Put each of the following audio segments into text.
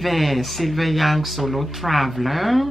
There, Silver Young Solo Traveler.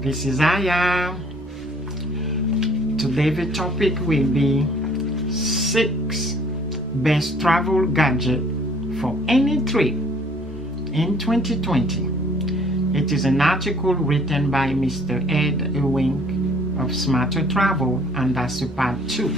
This is Aya. Today the topic will be six best travel gadget for any trip in 2020. It is an article written by Mr. Ed Ewing of Smarter Travel and that's part two.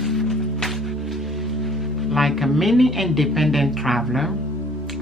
Like a many independent traveler,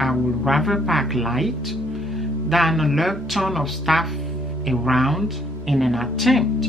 I would rather pack light than a large ton of stuff around in an attempt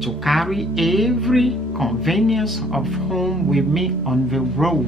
to carry every convenience of home with me on the road.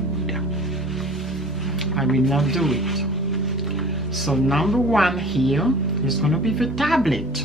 I will not do it. So number one here is going to be the tablet.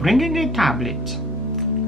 Bringing a tablet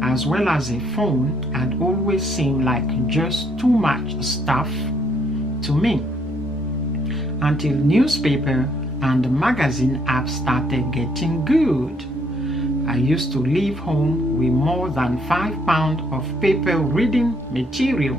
as well as a phone had always seemed like just too much stuff to me until newspaper and the magazine apps started getting good. I used to leave home with more than five pounds of paper reading material,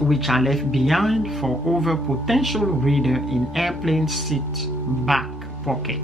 which I left behind for over potential reader in airplane seat back pocket,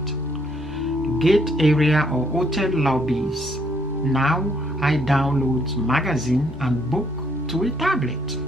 gate area or hotel lobbies. Now I download magazine and book to a tablet.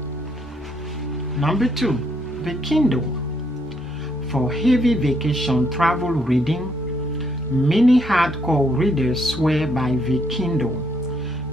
Number two, the Kindle. For heavy vacation travel reading, many hardcore readers swear by the Kindle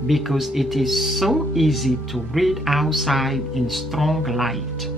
because it is so easy to read outside in strong light.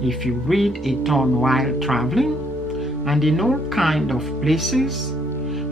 If you read a ton while traveling and in all kind of places,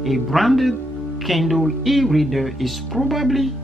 a branded Kindle e-reader is probably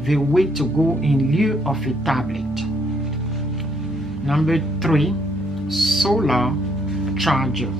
the way to go in lieu of a tablet. Number three, solar charger.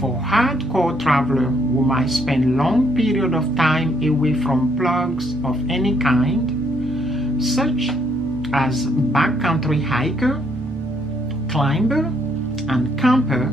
For hardcore traveler who might spend long period of time away from plugs of any kind, such as backcountry hiker, climber, and camper,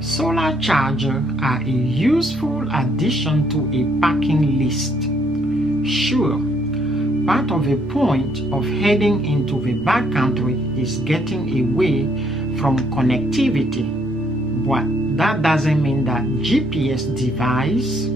solar charger are a useful addition to a packing list. Sure, part of the point of heading into the backcountry is getting away from connectivity, but that doesn't mean that GPS device,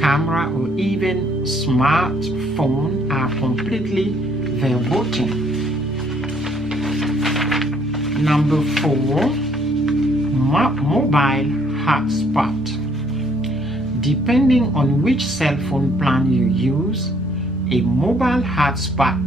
camera, or even smartphone are completely verboten. Number four, mobile hotspot. Depending on which cell phone plan you use, a mobile hotspot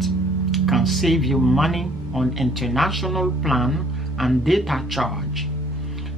can save you money on international plan and data charge.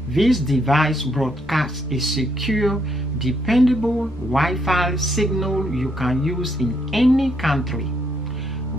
This device broadcasts a secure, dependable Wi-Fi signal you can use in any country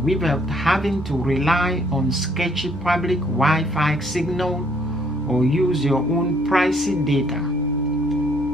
without having to rely on sketchy public Wi-Fi signal or use your own pricey data.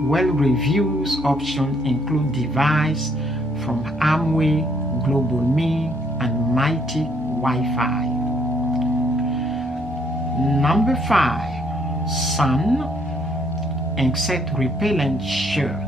Well reviews options include device from Amway, GlocalMe, and Mighty Wi-Fi. Number five, sun insect repellent shirt.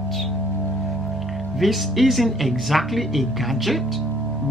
This isn't exactly a gadget,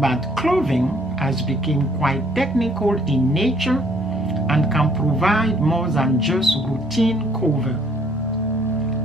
but clothing has become quite technical in nature and can provide more than just routine cover.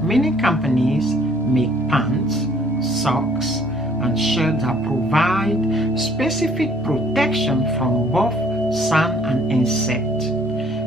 Many companies make pants, socks, and shirts that provide specific protection from both sun and insect,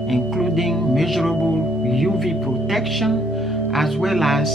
including measurable UV protection as well as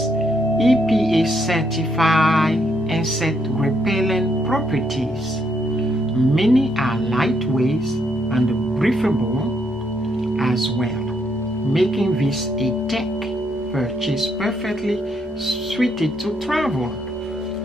EPA certified insect repellent properties. Many are lightweight and breathable as well, making this a tech purchase perfectly suited to travel.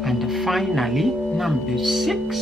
And finally, number six,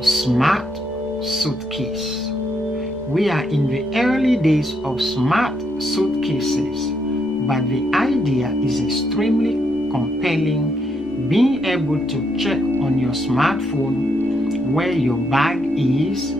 smart suitcase. We are in the early days of smart suitcases, but the idea is extremely compelling. Being able to check on your smartphone where your bag is,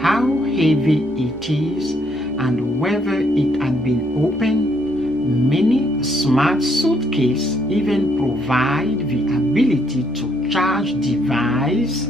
how heavy it is, and whether it had been opened. Many smart suitcases even provide the ability to charge device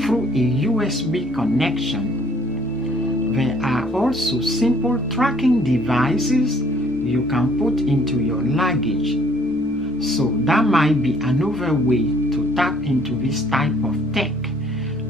through a USB connection. There are also simple tracking devices you can put into your luggage. So that might be another way to tap into this type of tech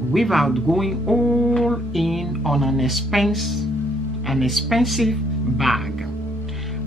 without going all in on an expense an expensive bag.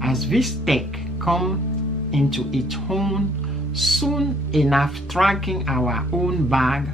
As this tech come into its own soon enough tracking our own bag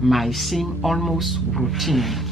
might seem almost routine.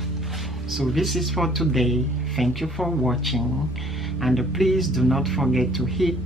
So this is for today. Thank you for watching and please do not forget to hit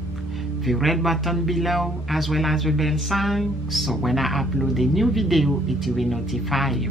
the red button below as well as the bell sign so when I upload a new video it will notify you.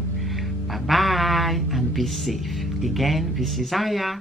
Bye bye and be safe. Again, this is Aya.